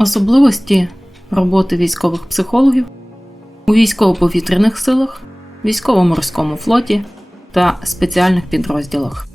Особливості роботи військових психологів у військово-повітряних силах, військово-морському флоті та спеціальних підрозділах.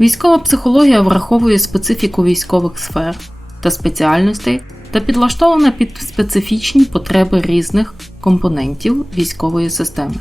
Військова психологія враховує специфіку військових сфер та спеціальностей та підлаштована під специфічні потреби різних компонентів військової системи.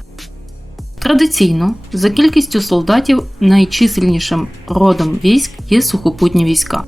Традиційно, за кількістю солдатів найчисельнішим родом військ є сухопутні війська,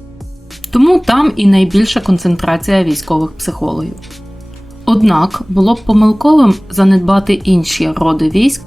тому там і найбільша концентрація військових психологів. Однак було б помилковим занедбати інші роди військ,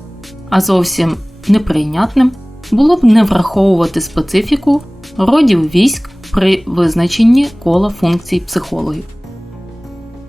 а зовсім неприйнятним було б не враховувати специфіку родів військ при визначенні кола функцій психологів.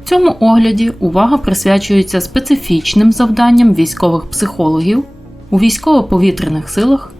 В цьому огляді увага присвячується специфічним завданням військових психологів у військово-повітряних силах,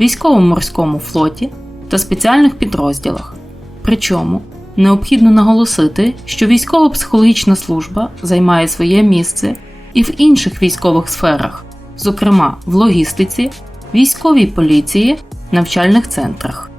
військово-морському флоті та спеціальних підрозділах. Причому необхідно наголосити, що військово-психологічна служба займає своє місце і в інших військових сферах, зокрема в логістиці, військовій поліції, навчальних центрах.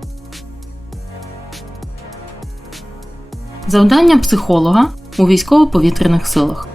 Завдання психолога у військово-повітряних силах.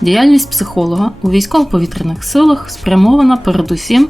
Діяльність психолога у військово-повітряних силах спрямована передусім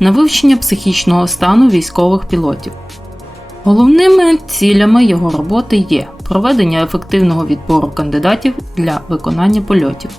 на вивчення психічного стану військових пілотів. Головними цілями його роботи є проведення ефективного відбору кандидатів для виконання польотів,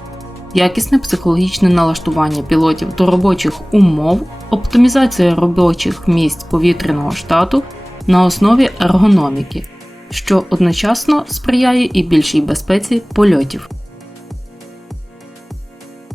якісне психологічне налаштування пілотів до робочих умов, оптимізація робочих місць повітряного штату на основі ергономіки, що одночасно сприяє і більшій безпеці польотів.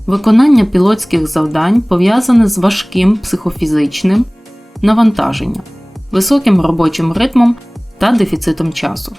Виконання пілотських завдань пов'язане з важким психофізичним навантаженням, високим робочим ритмом та дефіцитом часу.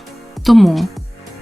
Тому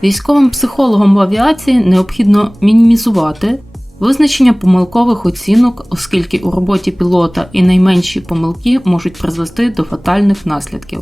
військовим психологам в авіації необхідно мінімізувати визначення помилкових оцінок, оскільки у роботі пілота і найменші помилки можуть призвести до фатальних наслідків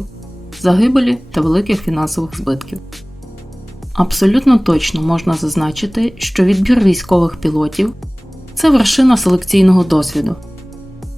загибелі та великих фінансових збитків. Абсолютно точно можна зазначити, що відбір військових пілотів це вершина селекційного досвіду,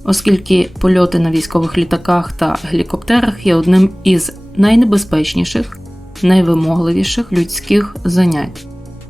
оскільки польоти на військових літаках та гелікоптерах є одним із найнебезпечніших, найвимогливіших людських занять,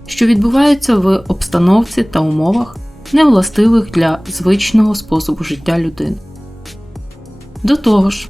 що відбуваються в обстановці та умовах, невластивих для звичного способу життя людини. До того ж,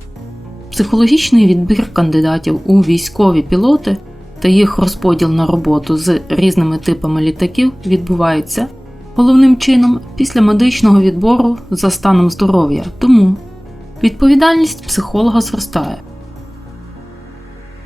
психологічний відбір кандидатів у військові пілоти та їх розподіл на роботу з різними типами літаків відбувається головним чином після медичного відбору за станом здоров'я, тому відповідальність психолога зростає.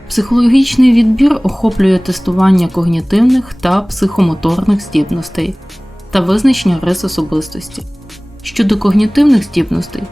Психологічний відбір охоплює тестування когнітивних та психомоторних здібностей та визначення рис особистості. Щодо когнітивних здібностей,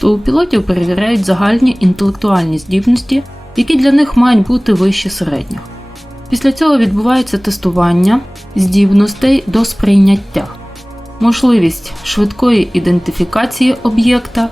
то у пілотів перевіряють загальні інтелектуальні здібності, які для них мають бути вище середніх. Після цього відбувається тестування здібностей до сприйняття можливість швидкої ідентифікації об'єкта,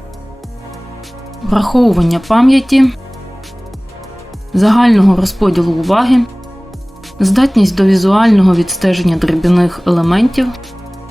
враховування пам'яті, загального розподілу уваги, здатність до візуального відстеження дрібних елементів,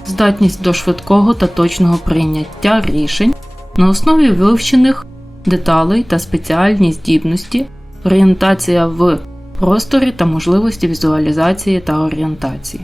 здатність до швидкого та точного прийняття рішень на основі вивчених деталей та спеціальні здібності, орієнтація в просторі та можливості візуалізації та орієнтації.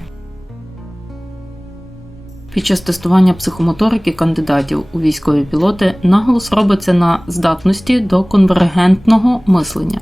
Під час тестування психомоторики кандидатів у військові пілоти наголос робиться на здатності до конвергентного мислення,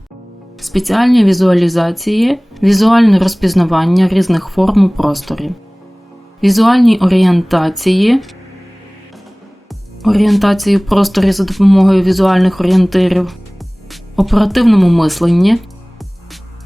спеціальні візуалізації, візуальне розпізнавання різних форм у просторі, візуальній орієнтації, орієнтації в просторі за допомогою візуальних орієнтирів, оперативному мисленні,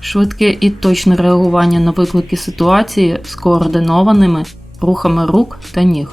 швидке і точне реагування на виклики ситуації скоординованими рухами рук та ніг,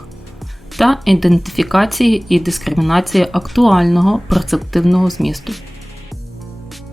та ідентифікації і дискримінації актуального перцептивного змісту.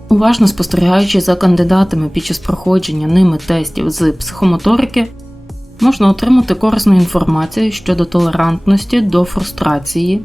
Уважно спостерігаючи за кандидатами під час проходження ними тестів з психомоторики, можна отримати корисну інформацію щодо толерантності до фрустрації,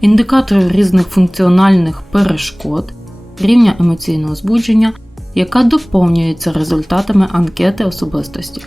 індикаторів різних функціональних перешкод, рівня емоційного збудження, яка доповнюється результатами анкети особистості.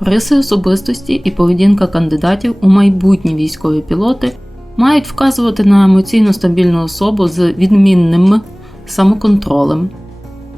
Риси особистості і поведінка кандидатів у майбутні військові пілоти мають вказувати на емоційно стабільну особу з відмінним самоконтролем,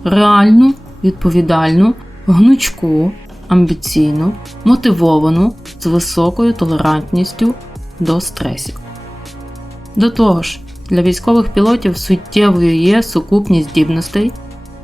реальну, відповідальну, гнучку, амбіційну, мотивовану з високою толерантністю до стресів. До того ж, для військових пілотів суттєвою є сукупність здібностей,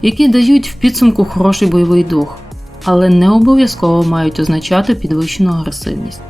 які дають в підсумку хороший бойовий дух, але не обов'язково мають означати підвищену агресивність.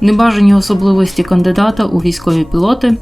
Небажані особливості кандидата у військові пілоти,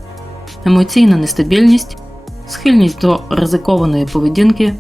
емоційна нестабільність, схильність до ризикованої поведінки,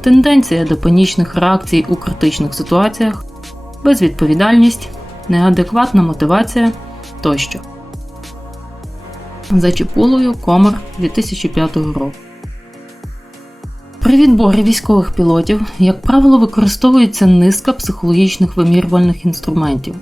тенденція до панічних реакцій у критичних ситуаціях, безвідповідальність, неадекватна мотивація тощо. За Чепулою Комар 2005 року. При відборі військових пілотів, як правило, використовується низка психологічних вимірювальних інструментів.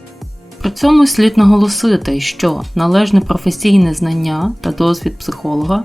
При цьому слід наголосити, що належне професійне знання та досвід психолога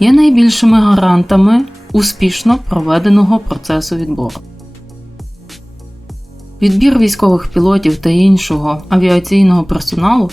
є найбільшими гарантами успішно проведеного процесу відбору. Відбір військових пілотів та іншого авіаційного персоналу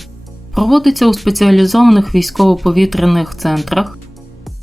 проводиться у спеціалізованих військово-повітряних центрах,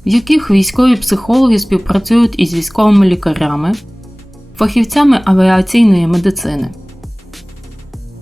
в яких військові психологи співпрацюють із військовими лікарями, фахівцями авіаційної медицини.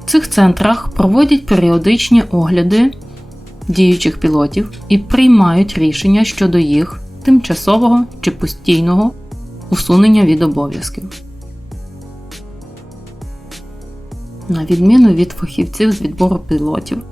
В цих центрах проводять періодичні огляди діючих пілотів і приймають рішення щодо їх тимчасового чи постійного усунення від обов'язків. На відміну від фахівців з відбору пілотів,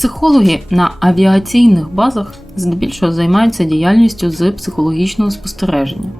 психологи на авіаційних базах здебільшого займаються діяльністю з психологічного спостереження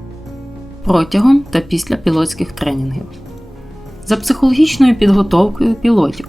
протягом та після пілотських тренінгів. За психологічною підготовкою пілотів.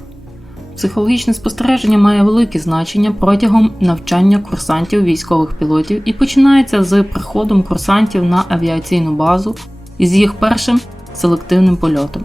Психологічне спостереження має велике значення протягом навчання курсантів військових пілотів і починається з приходом курсантів на авіаційну базу і з їх першим селективним польотом.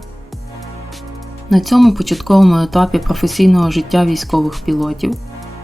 На цьому початковому етапі професійного життя військових пілотів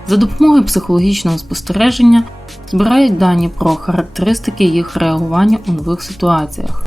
за допомогою психологічного спостереження збирають дані про характеристики їх реагування у нових ситуаціях,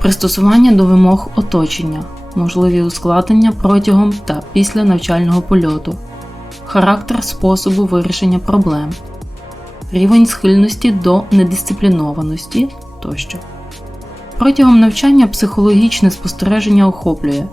пристосування до вимог оточення, можливі ускладнення протягом та після навчального польоту, характер способу вирішення проблем, рівень схильності до недисциплінованості тощо. Протягом навчання психологічне спостереження охоплює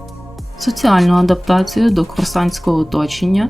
соціальну адаптацію до курсантського оточення,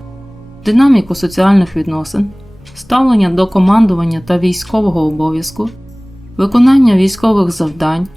динаміку соціальних відносин, ставлення до командування та військового обов'язку, виконання військових завдань,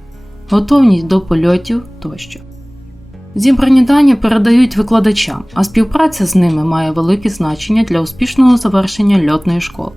готовність до польотів тощо. Зібрані дані передають викладачам, а співпраця з ними має велике значення для успішного завершення льотної школи.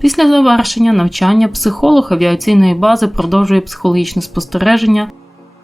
Після завершення навчання психолог авіаційної бази продовжує психологічне спостереження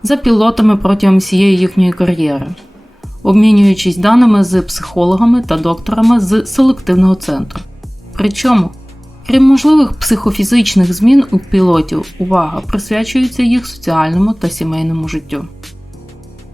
за пілотами протягом всієї їхньої кар'єри, обмінюючись даними з психологами та докторами з селективного центру. Причому, крім можливих психофізичних змін у пілотів, увага присвячується їх соціальному та сімейному життю.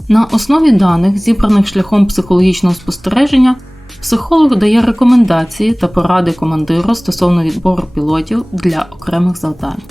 На основі даних, зібраних шляхом психологічного спостереження, психолог дає рекомендації та поради командиру стосовно відбору пілотів для окремих завдань.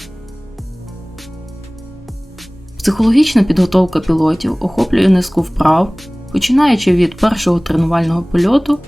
Психологічна підготовка пілотів охоплює низку вправ, починаючи від першого тренувального польоту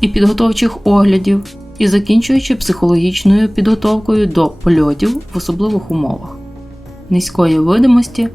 і підготовчих оглядів, і закінчуючи психологічною підготовкою до польотів в особливих умовах, низької видимості,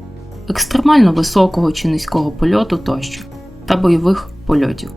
екстремально високого чи низького польоту тощо та бойових польотів.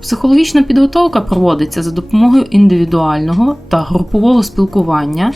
Психологічна підготовка проводиться за допомогою індивідуального та групового спілкування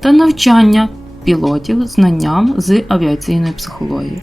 та навчання пілотів знанням з авіаційної психології.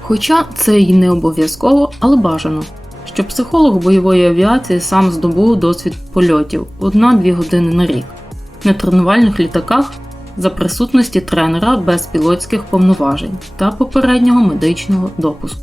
Хоча це й не обов'язково, але бажано, щоб психолог бойової авіації сам здобув досвід польотів 1-2 години на рік на тренувальних літаках за присутності тренера без пілотських повноважень та попереднього медичного допуску.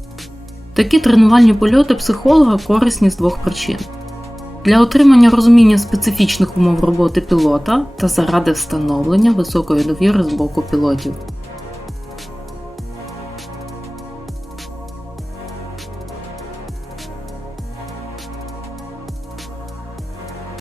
Такі тренувальні польоти психолога корисні з двох причин. Для отримання розуміння специфічних умов роботи пілота та заради встановлення високої довіри з боку пілотів.